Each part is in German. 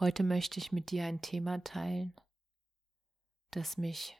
Heute möchte ich mit dir ein Thema teilen, das mich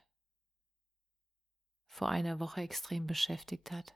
vor einer Woche extrem beschäftigt hat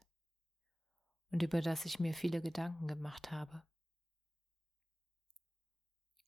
und über das ich mir viele Gedanken gemacht habe.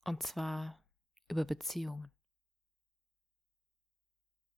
Und zwar über Beziehungen.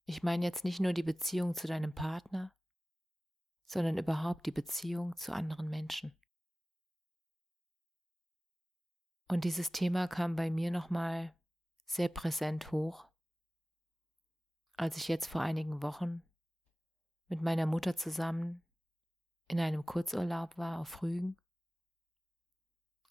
Ich meine jetzt nicht nur die Beziehung zu deinem Partner, sondern überhaupt die Beziehung zu anderen Menschen. Und dieses Thema kam bei mir nochmal sehr präsent hoch, als ich jetzt vor einigen Wochen mit meiner Mutter zusammen in einem Kurzurlaub war auf Rügen.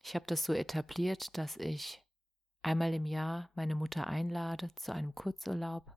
Ich habe das so etabliert, dass ich einmal im Jahr meine Mutter einlade zu einem Kurzurlaub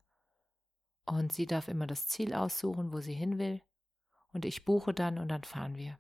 und sie darf immer das Ziel aussuchen, wo sie hin will und ich buche dann und dann fahren wir.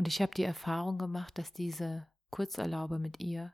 Und ich habe die Erfahrung gemacht, dass diese Kurzerlaube mit ihr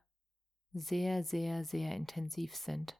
sehr, sehr, sehr intensiv sind,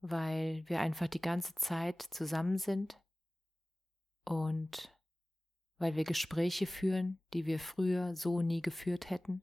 weil wir einfach die ganze Zeit zusammen sind und weil wir Gespräche führen, die wir früher so nie geführt hätten,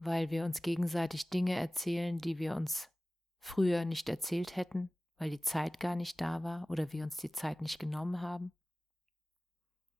weil wir uns gegenseitig Dinge erzählen, die wir uns früher nicht erzählt hätten, weil die Zeit gar nicht da war oder wir uns die Zeit nicht genommen haben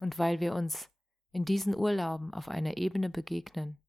und weil wir uns in diesen Urlauben auf einer Ebene begegnen,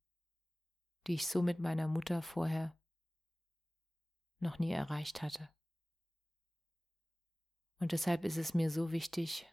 die ich so mit meiner Mutter vorher noch nie erreicht hatte. Und deshalb ist es mir so wichtig,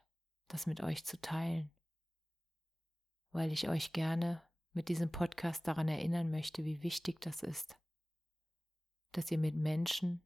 das mit euch zu teilen, weil ich euch gerne mit diesem Podcast daran erinnern möchte, wie wichtig das ist, dass ihr mit Menschen,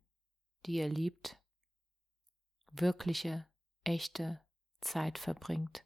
die ihr liebt, wirkliche, echte Zeit verbringt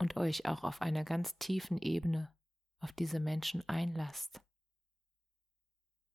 und euch auch auf einer ganz tiefen Ebene auf diese Menschen einlasst.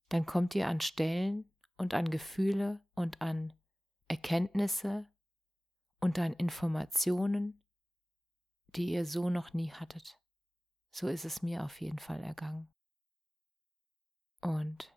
Dann kommt ihr an Stellen und an Gefühle und an Erkenntnisse und an Informationen, die ihr so noch nie hattet. So ist es mir auf jeden Fall ergangen. Und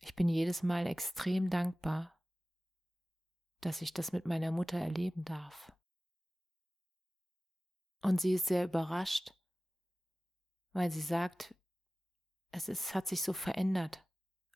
ich bin jedes Mal extrem dankbar, dass ich das mit meiner Mutter erleben darf. Und sie ist sehr überrascht, weil sie sagt, es ist, hat sich so verändert.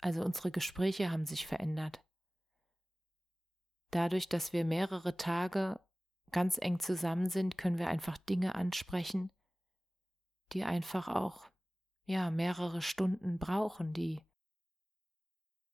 Also unsere Gespräche haben sich verändert. Dadurch, dass wir mehrere Tage ganz eng zusammen sind, können wir einfach Dinge ansprechen, die einfach auch ja mehrere Stunden brauchen, die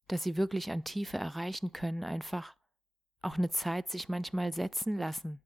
dass sie wirklich an Tiefe erreichen können, einfach auch eine Zeit sich manchmal setzen lassen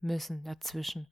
müssen dazwischen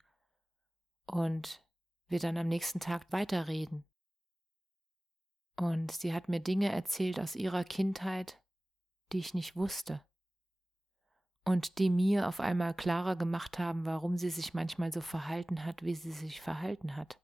und wir dann am nächsten Tag weiterreden. Und sie hat mir Dinge erzählt aus ihrer Kindheit, die ich nicht wusste und die mir auf einmal klarer gemacht haben, warum sie sich manchmal so verhalten hat, wie sie sich verhalten hat.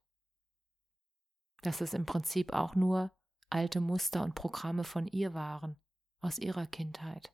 Dass es im Prinzip auch nur alte Muster und Programme von ihr waren, aus ihrer Kindheit.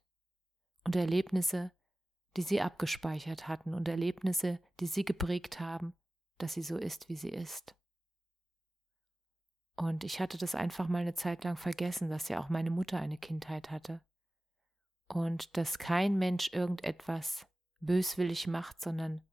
Und Erlebnisse, die sie abgespeichert hatten und Erlebnisse, die sie geprägt haben dass sie so ist, wie sie ist. Und ich hatte das einfach mal eine Zeit lang vergessen, dass ja auch meine Mutter eine Kindheit hatte. Und dass kein Mensch irgendetwas böswillig macht, sondern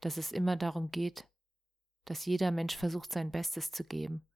dass es immer darum geht, dass jeder Mensch versucht, sein Bestes zu geben.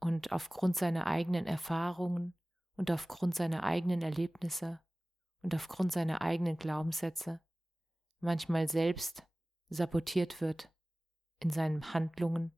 Und aufgrund seiner eigenen Erfahrungen und aufgrund seiner eigenen Erlebnisse und aufgrund seiner eigenen Glaubenssätze manchmal selbst sabotiert wird in seinen Handlungen.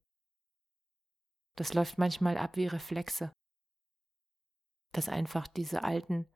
Das läuft manchmal ab wie Reflexe, dass einfach diese alten,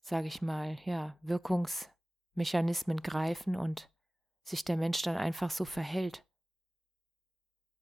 sage ich mal, ja, Wirkungsmechanismen greifen und sich der Mensch dann einfach so verhält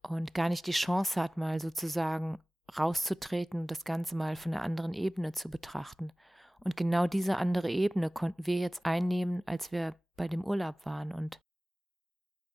und gar nicht die Chance hat, mal sozusagen rauszutreten und das Ganze mal von einer anderen Ebene zu betrachten. Und genau diese andere Ebene konnten wir jetzt einnehmen, als wir bei dem Urlaub waren. Und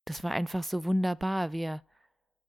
das war einfach so wunderbar. Wir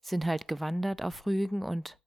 sind halt gewandert auf Rügen und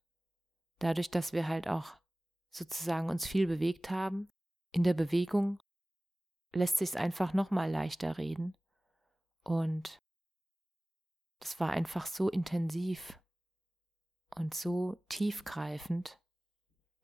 dadurch, dass wir halt auch sozusagen uns viel bewegt haben, in der Bewegung lässt sich es einfach nochmal leichter reden. Und das war einfach so intensiv und so tiefgreifend,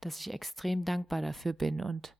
dass ich extrem dankbar dafür bin. Und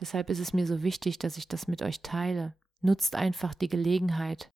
deshalb ist es mir so wichtig, dass ich das mit euch teile. Nutzt einfach die Gelegenheit,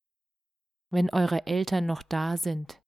wenn eure Eltern noch da sind,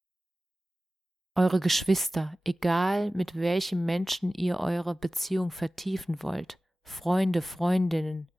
eure Geschwister, egal mit welchem Menschen ihr eure Beziehung vertiefen wollt, Freunde, Freundinnen,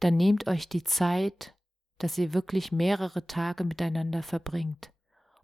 dann nehmt euch die Zeit, dass ihr wirklich mehrere Tage miteinander verbringt.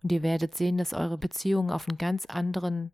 Und ihr werdet sehen, dass eure Beziehung auf einen ganz anderen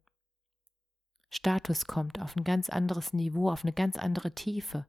Status kommt, auf ein ganz anderes Niveau, auf eine ganz andere Tiefe.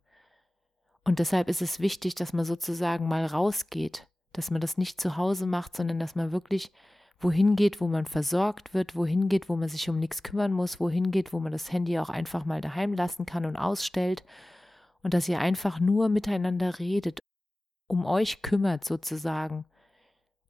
Und deshalb ist es wichtig, dass man sozusagen mal rausgeht, dass man das nicht zu Hause macht, sondern dass man wirklich wohin geht, wo man versorgt wird, wohin geht, wo man sich um nichts kümmern muss, wohin geht, wo man das Handy auch einfach mal daheim lassen kann und ausstellt. Und dass ihr einfach nur miteinander redet, um euch kümmert sozusagen.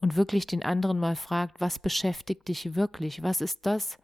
Und wirklich den anderen mal fragt, was beschäftigt dich wirklich, was ist das,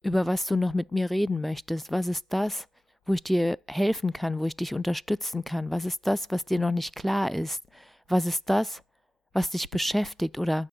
über was du noch mit mir reden möchtest, was ist das, wo ich dir helfen kann, wo ich dich unterstützen kann, was ist das, was dir noch nicht klar ist, was ist das, was dich beschäftigt oder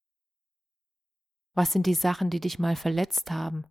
was sind die Sachen, die dich mal verletzt haben?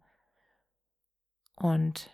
Und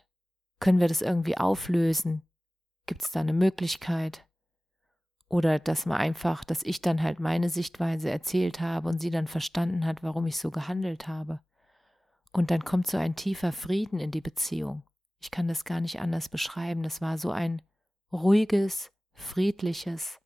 können wir das irgendwie auflösen? Gibt es da eine Möglichkeit? Oder dass man einfach, dass ich dann halt meine Sichtweise erzählt habe und sie dann verstanden hat, warum ich so gehandelt habe. Und dann kommt so ein tiefer Frieden in die Beziehung. Ich kann das gar nicht anders beschreiben. Das war so ein ruhiges, friedliches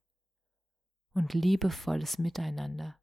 und liebevolles Miteinander.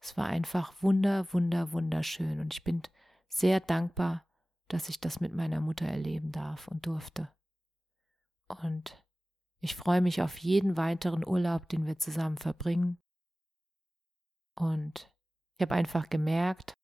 Es war einfach wunder, wunder, wunderschön und ich bin sehr dankbar, dass ich das mit meiner Mutter erleben darf und durfte. Und ich freue mich auf jeden weiteren Urlaub, den wir zusammen verbringen. Und ich habe einfach gemerkt,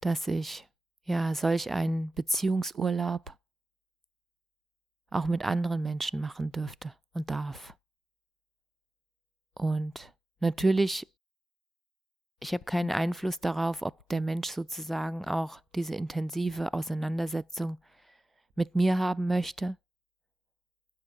dass ich ja solch einen Beziehungsurlaub auch mit anderen Menschen machen dürfte und darf. Und natürlich ich habe keinen Einfluss darauf, ob der Mensch sozusagen auch diese intensive Auseinandersetzung mit mir haben möchte.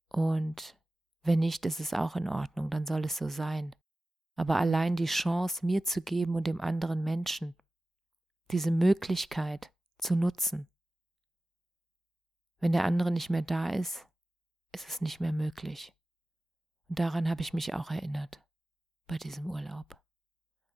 Und wenn nicht, ist es auch in Ordnung, dann soll es so sein. Aber allein die Chance, mir zu geben und dem anderen Menschen, diese Möglichkeit zu nutzen. Wenn der andere nicht mehr da ist, ist es nicht mehr möglich. Und daran habe ich mich auch erinnert bei diesem Urlaub.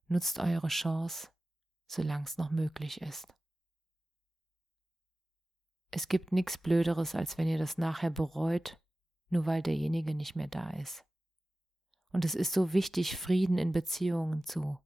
Nutzt eure Chance, solange es noch möglich ist. Es gibt nichts Blöderes, als wenn ihr das nachher bereut, nur weil derjenige nicht mehr da ist. Und es ist so wichtig, Frieden in Beziehungen zu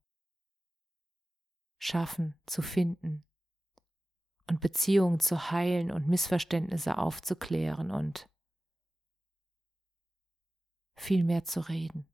schaffen, zu finden und Beziehungen zu heilen und Missverständnisse aufzuklären und viel mehr zu reden,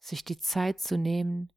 sich die Zeit zu nehmen,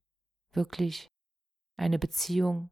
wirklich eine Beziehung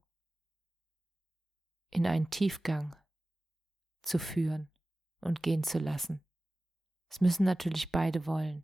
in einen Tiefgang zu führen und gehen zu lassen. Es müssen natürlich beide wollen.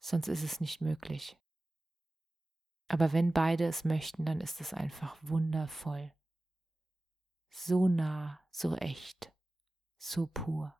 Sonst ist es nicht möglich. Aber wenn beide es möchten, dann ist es einfach wundervoll. So nah, so echt, so pur.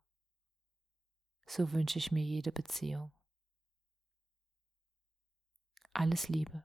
So wünsche ich mir jede Beziehung. Alles Liebe.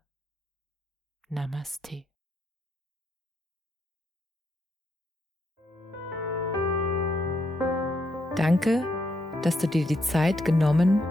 Namaste. Danke, dass du dir die Zeit genommen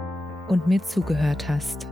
und mir zugehört hast.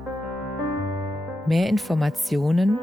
Mehr Informationen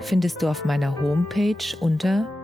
findest du auf meiner Homepage unter